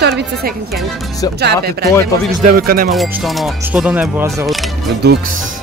torbice second hand. Se, Džabe, brate, to je, možda vidiš, devojka nema uopšte ono, što da ne bo za Dux.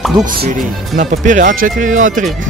Dux. Na papire A4 ili A3?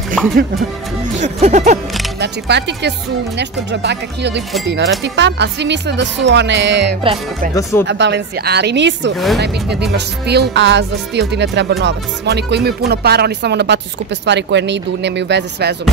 Znači patike su nešto džabaka 1000 i po dinara tipa, a svi misle da su one preskupe. Da su od- A Balenciaga, ali nisu. Najbitnije je da imaš stil, a za stil ti ne treba novac. Oni koji imaju puno para, oni samo nabacuju skupe stvari koje ne idu, nemaju veze s vezom.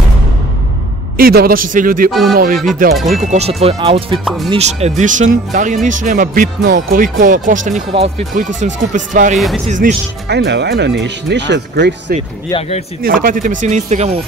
I dobrodošli svi ljudi u novi video. Koliko košta tvoj outfit Niš Edition? Da li je Nišlijama bitno koliko košta njihov outfit, koliko su im skupe stvari? This is Niš. I know, I know Niš. Niš is great city. Ja, great city. Zapratite me svi na Instagramu.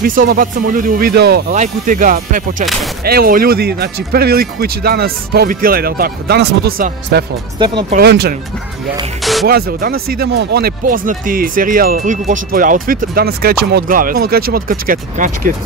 Mi se odmah bacamo ljudi u video, lajkujte ga pre početka. Evo ljudi, znači prvi lik koji će danas probiti led, jel tako? Danas smo tu sa Stefan. Stefanom Prvenčanim. Porazeru, danas idemo onaj poznati serijal koliko košta tvoj outfit, danas krećemo od glave. Ono krećemo od kačketa. Kačket,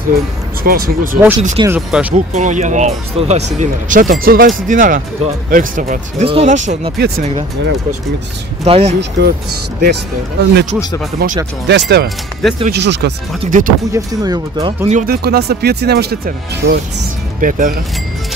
skoro sam ga uzeo. Možeš li da skineš da pokažeš? Bukvalno jedan, 120 dinara. Šta je to? 120 dinara? Da. Ekstra, brate. Gdje si to našao? Na pijaci negdje? Ne, ne, u Kosku mitici. Dalje. Šuškovac, 10 evra. Ne čuš se, brate, možeš jače malo. 10 evra. 10 evra ćeš šuškovac. Brate, gdje je to jeftino jebote, a? To nije ovdje kod nas na pijaci nemaš te cene. Šorc, 5 evra.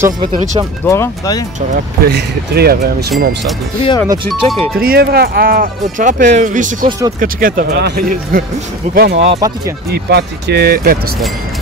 Šorc Petrovića, dobro, dalje. Čarape, 3 evra, ja mislim u Novom Sadu. 3 evra, znači čekaj, 3 evra, a čarape više koštaju od kačketa, brate. Bukvalno, a patike? I patike, 500 evra.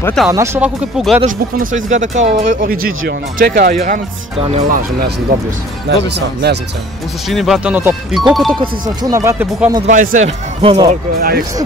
Brate, a znaš ovako kad pogledaš, bukvalno sve izgleda kao ori- Origigi, ono. Čeka, Joranac, Da ne lažem, ne znam, dobio sam. Ne Dobio sam. ne znam sam. u suštini, brate, ono top. I koliko to kad se sačuna, brate, bukvalno 20 evra, ono.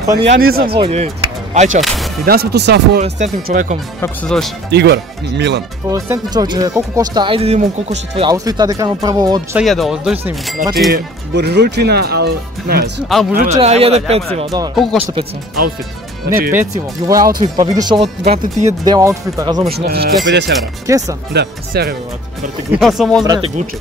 Pa ni ja nisam bolji, ej. Aj čao. I danas smo tu sa fluorescentnim čovekom, kako se zoveš? Igor. Milan. Fluorescentni čovječe, koliko košta, ajde vidimo koliko košta tvoj outfit, ajde krenemo prvo od, šta jede ovo, dođi snimim. Znači, buržučina, ali ne znam. a dalje, jede pecivo, dobro. Koliko košta pecivo? Outfit. Ne, pecivo. I ovo je outfit, pa vidiš ovo, brate, ti je deo outfita, razumeš, nosiš kesu. 50 evra. Kesa? Da. Serio, brate. Brate, Gucci. Ja sam ozbiljno. Brate, Gucci.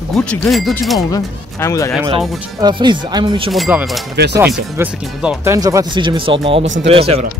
Gucci, gledaj, dođi vamo, gledaj. Ajmo dalje, ajmo Samo dalje. Gucci. Uh, friz, ajmo mi ćemo od glave, brate. 200 Klasik, kinta. 200 kinta, dobro. Tenđa, brate, sviđa mi se odmah, odmah sam te 50 prepoznao. evra.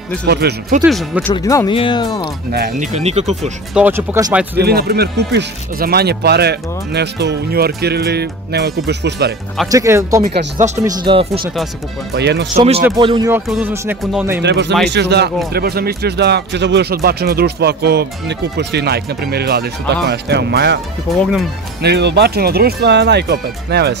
Gde? Sport Vision. Foot Vision, znači original, nije ono. Ne, nik nikako fuš. To će pokažeš majicu da Ili, na primjer, kupiš za manje pare Da. nešto u New Yorker ili nemoj da kupiš fuš stvari. A čekaj, e, to mi kažeš, zašto misliš da fuš ne treba se kupuje? Pa Što jednostavno... misliš da je bolje u New Yorku da uzmeš neku no name Trebaš da majicu misliš da, nego- trebaš da misliš da ćeš da budeš odbačeno društvo ako ne kupuješ ti Nike, na primjer, i radiš ili tako nešto. Evo, Maja, Ti pomognem. ne odbačeno društvo, a Nike opet, ne vez.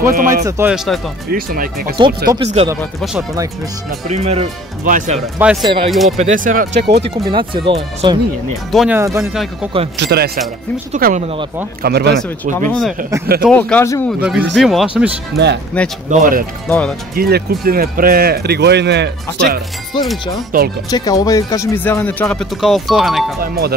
Koja je to majica, to je, šta je to? Isto Nike neka A top, top izgleda, brate, baš lepo, Nike. Na primjer, 20 evra. 20 evra i ovo 50 evra. Čekaj, ovo ti kombinacija dole. S ovim. Nije, nije. Donja, donja tajnika, koliko je? 40 evra. Imaš li tu kamermana lepo, a? Kamermane, Vesović, uzbi kamermane. To, kaži mu da ga izbijemo, a šta misliš? Ne. Nećemo. Dobar dečko. Dobar, dečko. Gilje kupljene pre 3 godine, A 100 ček, evra. Stojrić, a? Toliko. Čekaj, ovaj, kaži mi zelene čarape, to kao fora neka. To je moda,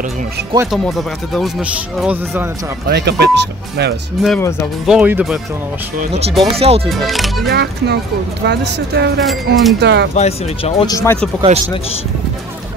razumeš. Koja je to moda, brate, da uzmeš roze zelene čarape? Pa neka petiška, ne vez. Nema za ovo ide, brate, ono baš. Znači, dobro si outfit, brate. jakna oko 20 eura, onda 20 evrića. Hoćeš majicu pokažeš, Мајче?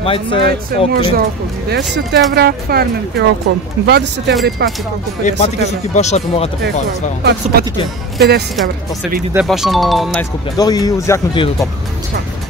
Мајце, Мајце около. možda oko 10 евра, фарменки око 20 евра и патик око 50 е, евра. Е, патики што ти баш лепо морате да похвали, стварно. Колку су патики? 50 евра. Тоа се види да е баш оно најскупље. Дори и узјакнато и до топ.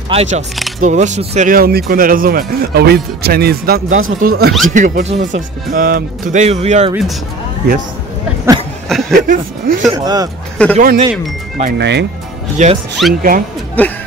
Ај чао. Добродошли у серијал Нико не разуме. A with Chinese. Дан, данас сме тука, ќе го почнам на српски. Um, today we are with Yes. uh, your name. My name Yes. Shinkan.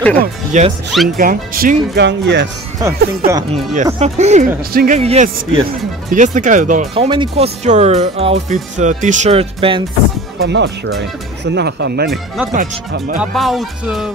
Kako? Yes. Shinkan. Shing... Shinkan, yes. Shinkan, mm, yes. Shingang, yes. Yes. Yes na kraju. How many cost your outfit, uh, t-shirt, pants? How much, right? So not how many. Not much. Much? About uh,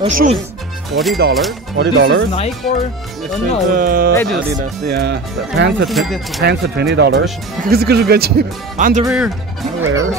uh, shoes. Forty dollars. Forty dollars. Nike or... Uh, no, Uh, Adidas. Adidas, yeah. Pants are, tw- pants are twenty dollars. Kako se kažu? Underwear. Underwear.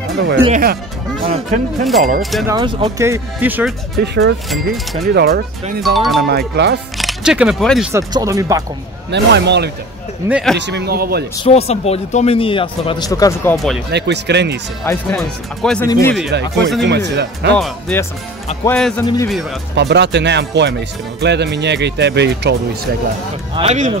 Underwear. Yeah. Uh, ten ten dollars. Ten dollars, okay. T-shirt. T-shirt, twenty twenty dollars. Twenty dollars. And my class. Čekaj me, porediš sa čodom i bakom. Nemoj, molim te. Ne, Ti si mi mnogo bolji. što sam bolji, to mi nije jasno, brate, što kažu kao bolji. Neko iskreniji si. A iskreni si. A ko je zanimljiviji? da, i A ko je kumac, i kumac zanimljiviji? si, da. Dobro, jesam. A ko je zanimljiviji, brate? Pa brate, nemam pojma iskreno. Gledam i njega i tebe i čodu i sve gledam. Ajde, vidimo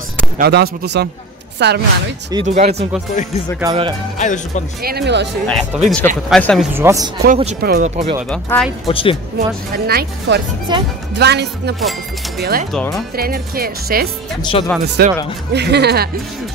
se. Evo, danas smo tu sam. Sara Milanović. I drugaricom koja stoji iza kamere. Ajde, još upadneš. Ena Milošević. Eto, vidiš kako je. Ajde, stavim između vas. Koja hoće prvo da probjele, da? Ajde, Hoćeš ti? može. Nike Forsice, 12 na popustu su bile. Dobro. Trenerke 6, Što 12 evra?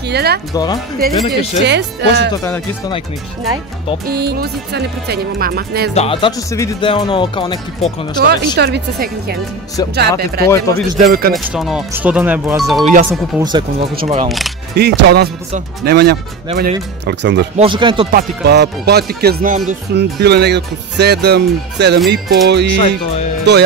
1000, Dobro. Trenerke Trenerke šest, Ko su to trenerke? Isto Nike neki. Nike. Top. I bluzica neprocenjivo mama, ne znam. Da, tačno se vidi da je ono kao neki poklon nešto To već. i torbica second hand. Džabe, brate, to je to, vidiš devojka nešto ono, što da ne bo, ja sam kupao u sekundu, ako ćemo realno. I I čao, danas sa Nemanja. Nemanja i Aleksandar. Može krenuti od patika. Pa patike znam da su bile negdje oko 7, 7 i po i Šta je to, je? to je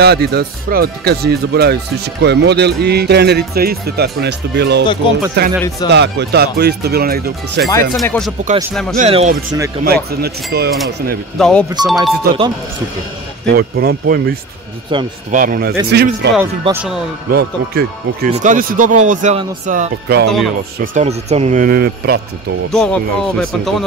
Adidas. Pravo ti kaže, zaboravio se više koji je model i trenerica isto tako nešto bilo To je komplet trenerica. Tako je, tako isto bilo negdje oko 6, 7. Majica neko što pokažeš, nemaš. Ne, ne, obično neka majica, znači to je ono što ne bitno. Da, obična majica to je to. Super. Ovo je po nam pojma isto. Cenu stvarno ne znam. E, sviđa mi se outfit, baš ono... Da, okej, okej. ne Uskladio pratim. si dobro ovo zeleno sa... Pa kao nije loše. Ja stvarno za cenu ne, ne, ne pratim to uopšte. Dobro, Ne, ove pantalone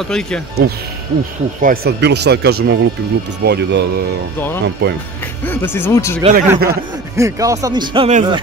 otprilike. Uf, uf, uf, aj sad bilo šta da kažem, mogu lupim glupost bolje da, da, Dobro. nemam pojma. Da se izvučeš, gledaj kako. Kao sad ništa ne znam.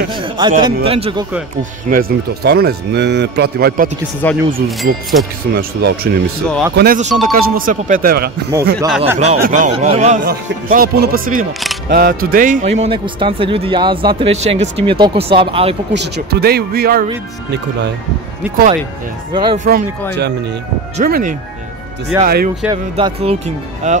Aj, tren, da. trenče koliko je? Uf, ne znam i to, stvarno ne znam, ne, ne, ne pratim. Aj patike sam zadnje uzeo, zbog stotke sam nešto dao, čini mi se. Dobro, ako ne znaš onda kažemo sve po 5 evra. Može, da, da, bravo, bravo, bravo. Hvala puno pa se vidimo. Uh, today imamo neku stanca ljudi, ja znate već engleski mi je toliko slab, ali pokušat ću. Today we are with Nikolai. Nikolai. Yes. Where are you from Nikolai? Germany. Germany? This Yeah, you have that looking. Uh,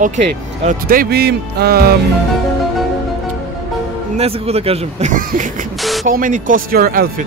okay, uh, today we... Um, ne znam kako da kažem. How many cost your outfit?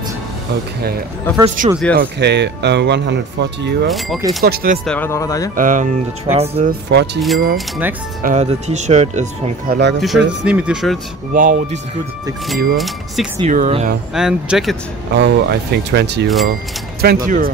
Okay. Uh, first shoes, yes. Okay, uh, 140 euro. Okay, 140 evra, dobro dalje. Um, the trousers 40 euro. Next. Uh, the t-shirt is from Karl Lagerfeld. T-shirt, snimi t-shirt. Wow, this is good. 60 euro. 60 euro. Yeah. And jacket, Oh, I think 20 euro. 20 Not euro.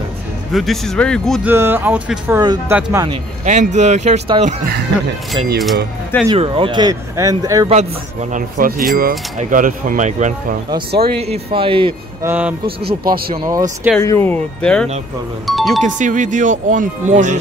This is very good uh, outfit for that money. And uh, hairstyle, 10 euro. 10 euro, okay. And everybody's 140 euro. I got it from my grandpa. Uh, sorry if I, um, kako se kaže uplašio, ono, scare you there. No problem. You can see video on, može,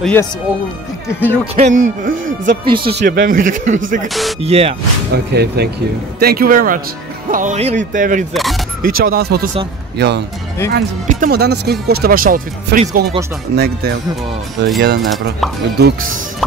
yes, you can, zapišeš jebem ga kako se kaže. Yeah, Okay, thank you. thank you very much. Oh, ili teverice. I čao, danas smo tu sa. Jo, I, pitamo danas koliko košta vaš outfit. Friz koliko košta? negde oko 1 evro. Dux.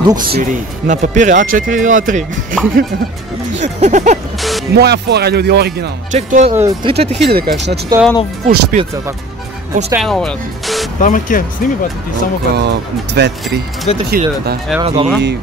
Dux. Na papire A4 ili A3? Moja fora ljudi, originalna. Ček, to je uh, 3-4 hiljade kažeš, znači to je ono full špirce, tako. Pošteno, брат. Там е ке, сними бати ти, само път. Две-три. Две-три хиляди. Да. Евра, добра. И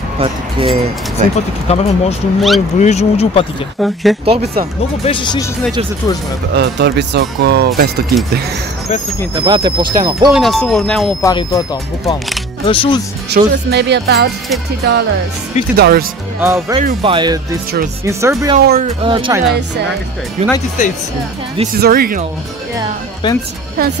патике две. Сни патике, камера може да му врижи уджил патике. Окей. Торбица, много беше шиши с нечер се чуеш, брат. Торбица около 500 кинте. 500 кинте, брат е поштено. Бори на сувор, нямам пари, той е там, буквално. Uh, shoes, shoes, Shoes maybe about fifty dollars. fifty dollars. Uh, where you buy uh, these shoes? In Serbia or uh, China? USA. United States. Okay. This is original. Yeah. Pants Pants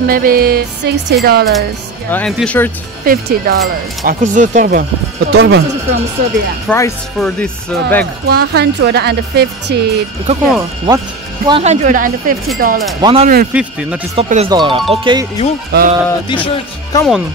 maybe sixty dollars. uh, and t-shirt. Fifty dollars. A kako se zove torba? A torba. This is from Serbia. Price for this uh, bag. One hundred and fifty. Kako? What? One hundred and fifty dollars. 150, znači 150 dolara. Ok, you? Uh, t-shirt. Come on.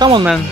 Come on, man.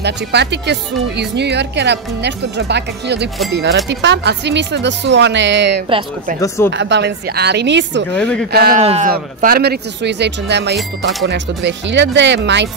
Znači, patike su iz New Yorkera nešto džabaka 1000 i po dinara tipa, a svi misle da su one preskupe. Da su od- A, Balencia, ali nisu. Gledaj ga kamera. Farmerice su iz H&M-a isto tako nešto 2000, majice,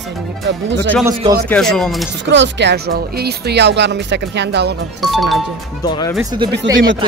bluza Znači ono New skroz Yorker. casual, ono nisu skroz- Skroz casual. I isto i ja uglavnom i second hand, ali ono, sve se nađe. Dobro, ja mislim da je bitno da imate...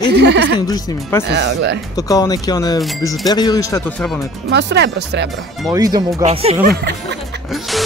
E, da imate duži s njim. Priceless. Evo, gledaj. To kao neke one bižuterije ili šta je to, srebro neko? Ma srebro, srebro. Ma idemo u gas.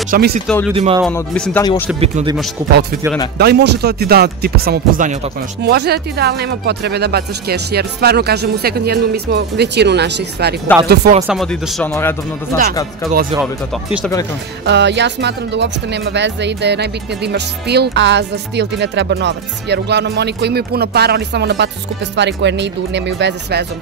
Šta mislite o ljudima, ono, mislim, da li je uopšte bitno da imaš skup outfit ili ne? Da li može to da ti da tipa samopouzdanje ili tako nešto? Može da ti da, ali nema potrebe da bacaš keš, jer stvarno kažem u second handu mi smo većinu naših stvari kupili. Da, to je fora samo da ideš ono redovno, da znaš Da. kad, kad dolazi roba i to je to. Ti šta bi rekao? Uh, ja smatram da uopšte nema veze i da je najbitnije da imaš stil, a za stil ti ne treba novac. Jer uglavnom oni koji imaju puno para, oni samo nabacuju skupe stvari koje ne idu, nemaju veze s vezom,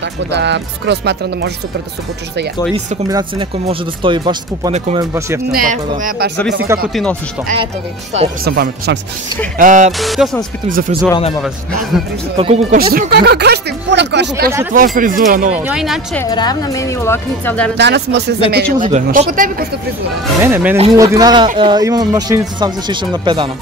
tako da skroz smatram da može super da se obučeš za jedan. To je ista kombinacija, nekome može da stoji baš skupo, a nekome baš jeftino. tako da. Nekome baš Zavisi kako ti nosiš to. Eto vidiš, šta Koliko sam pametan, šalim se. Uh, htio sam vas pitam za frizuru, ali nema veze. Pa koliko košta? Koliko košta? Puno košta. Koliko košta tvoja frizura nova? Njoj inače ravna meni u loknica, ali danas... Danas smo se Ne, to ćemo zamenile. Koliko tebi košta frizura? Mene, mene nula dinara, uh, imam mašinicu, sam se šišam na 5 dana.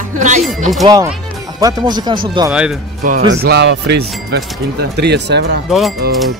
Bukvalno. Brate, može da kažeš od glave, ajde. Pa, Friz. glava friz 200 kinta, 30 evra. Dobro. Uh,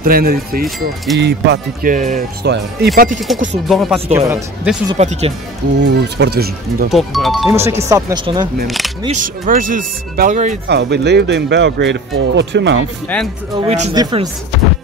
trenerice isto i patike 100 evra. I patike, koliko su dobre patike, brate? Gde su za patike? U Sport Vision. Da. Toliko, brate. Imaš neki sat nešto, ne? Ne. Niš versus Belgrade, Oh, we lived in Belgrade for, for two months. and uh, which is And, uh, difference?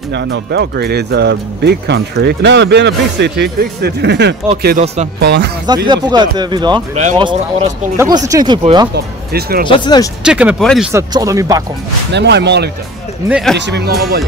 No, no, Belgrade is a big country. No, been a big city. Big city. Ok, dosta, hvala. Znate da pogledate video? Evo, o, o raspoloženju. Kako se čini klipovi, a? Iskreno, Šta ti znaš, čekaj me, porediš sa čodom i bakom. nemoj, molim te. Ne, Ti si mi mnogo bolje.